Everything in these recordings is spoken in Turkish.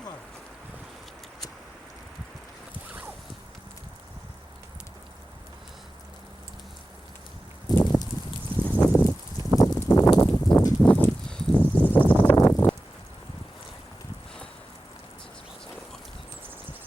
mano.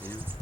Viu?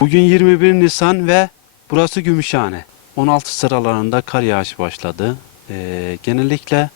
Bugün 21 Nisan ve burası Gümüşhane. 16 sıralarında kar yağışı başladı. Ee, genellikle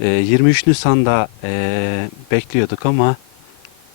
e, 23 Nisan'da e, bekliyorduk ama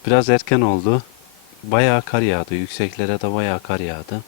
biraz erken oldu. Bayağı kar yağdı. Yükseklere de bayağı kar yağdı.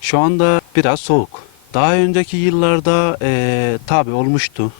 Şu anda biraz soğuk. Daha önceki yıllarda e, tabi olmuştu.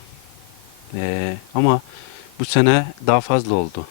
E, ama bu sene daha fazla oldu.